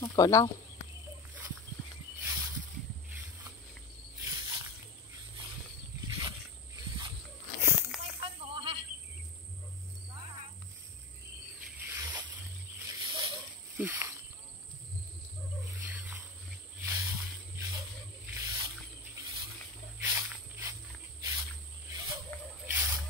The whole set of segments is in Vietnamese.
không có đâu.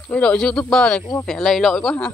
Với đội youtuber này cũng có vẻ lầy lội quá ha.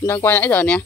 Đang quay nãy giờ nè.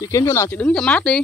Chị kiếm chỗ nào chị đứng cho mát đi.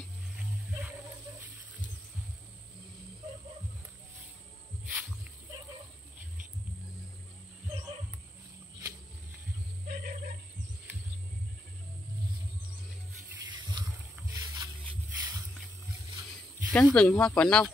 Cánh rừng hoa quả nâu.